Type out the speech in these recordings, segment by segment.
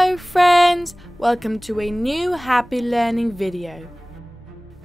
Hello friends! Welcome to a new Happy Learning video.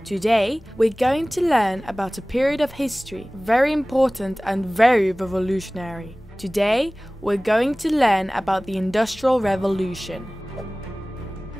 Today we're going to learn about a period of history very important and very revolutionary. Today we're going to learn about the Industrial Revolution.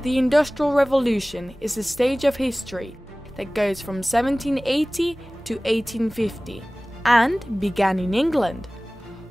The Industrial Revolution is a stage of history that goes from 1780 to 1850 and began in England.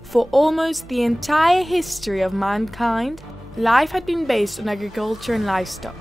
For almost the entire history of mankind, Life had been based on agriculture and livestock.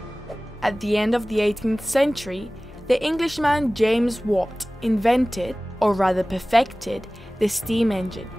At the end of the 18th century, the Englishman James Watt invented, or rather perfected, the steam engine.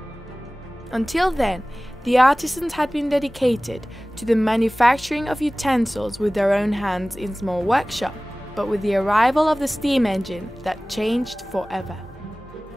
Until then, the artisans had been dedicated to the manufacturing of utensils with their own hands in small workshops, but with the arrival of the steam engine, that changed forever.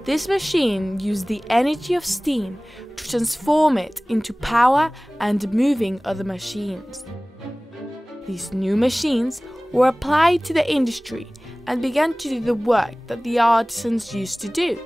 This machine used the energy of steam to transform it into power and moving other machines. These new machines were applied to the industry and began to do the work that the artisans used to do.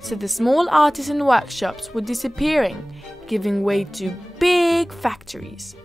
So the small artisan workshops were disappearing, giving way to big factories.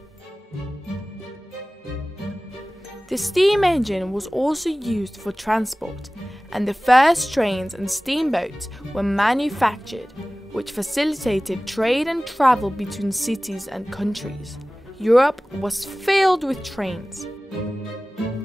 The steam engine was also used for transport and the first trains and steamboats were manufactured, which facilitated trade and travel between cities and countries. Europe was filled with trains.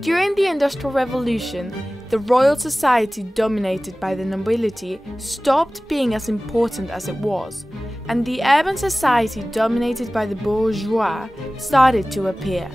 During the Industrial Revolution, the Royal Society, dominated by the nobility, stopped being as important as it was, and the urban society, dominated by the bourgeois, started to appear.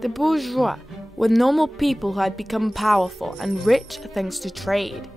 The bourgeois were normal people who had become powerful and rich thanks to trade.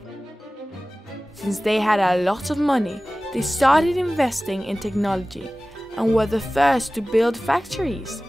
Since they had a lot of money, they started investing in technology and were the first to build factories.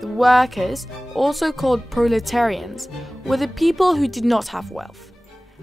The workers, also called proletarians, were the people who did not have wealth.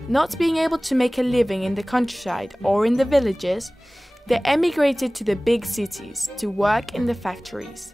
Not being able to make a living in the countryside or in the villages, they emigrated to the big cities to work in the factories.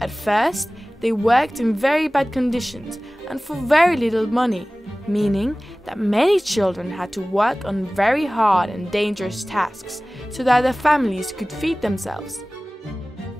At first, they worked in very bad conditions and for very little money, meaning that many children had to work on very hard and dangerous tasks so that their families could feed themselves.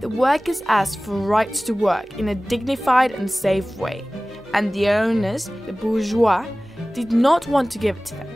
The workers asked for rights to work in a dignified and safe way, and the owners, the bourgeois, did not want to give it to them.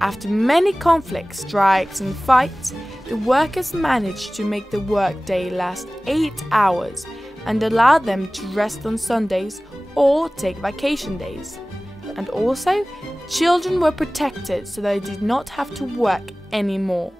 After many conflicts, strikes, and fights, the workers managed to make the workday last 8 hours and allowed them to rest on Sundays or take vacation days. And also, children were protected so they did not have to work anymore.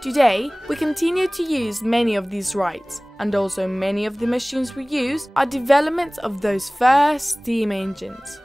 Today, we continue to use many of these rights, and also many of the machines we use are developments of those first steam engines.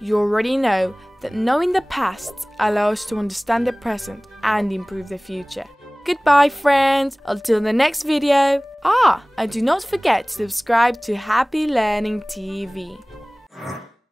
You already know that knowing the past allows us to understand the present and improve the future. Goodbye friends, until the next video. Ah, and do not forget to subscribe to Happy Learning TV.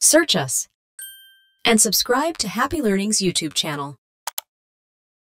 Search us and subscribe to Happy Learning's YouTube channel.